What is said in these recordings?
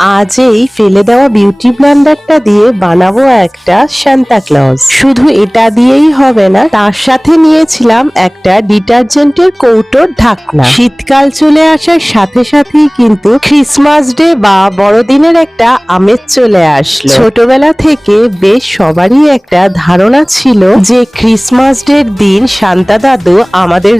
আজ এই ফেলে দেওয়া বিউটি ব্লেন্ডারটা দিয়ে বানাবো একটা সান্তা ক্লজ শুধু এটা দিয়েই হবে না, তার সাথে নিয়েছিলাম একটা ডিটারজেন্টের কৌটোর ঢাকনা। শীতকাল চলে আসার সাথে সাথেই কিন্তু ক্রিসমাস ডে বা বড়দিনের একটা আমেজ চলে আসলো। ছোটবেলা থেকে বেশ সবারই একটা ধারণা ছিল যে ক্রিসমাস ডের দিন শান্তা দাদু আমাদের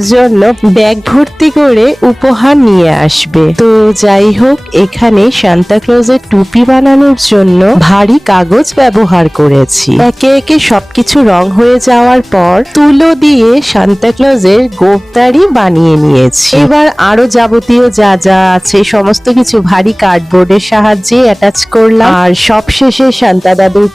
জন্য ব্যাগ ভর্তি করে উপহার নিয়ে আসবে। তো যাই হোক, এখানে সান্তা ক্লজের টুপি বানানোর জন্য ভারী কাগজ ব্যবহার করেছি। একে একে সবকিছু রং হয়ে যাওয়ার পর তুলো দিয়ে সান্তা ক্লজের গোপদারি বানিয়ে নিয়েছি। এবার আরও যাবতীয় যা যা আছে, সমস্ত কিছু ভারী কার্ডবোর্ডের সাহায্যে অ্যাটাচ করলাম। আর সবশেষে শান্তা দাদুর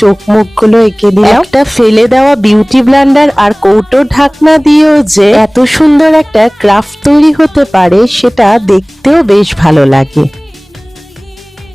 চোখ মুখগুলো এঁকে দিলাম। একটা ফেলে দেওয়া বিউটি ব্লেন্ডার আর কৌটো ঢাকনা দিয়েও যে এত সুন্দর একটা ক্রাফট তৈরি হতে পারে, সেটা দেখতেও বেশ ভালো লাগে।